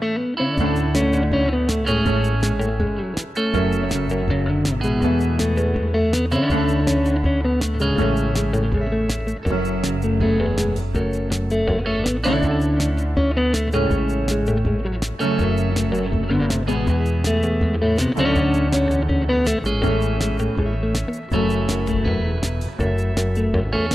Música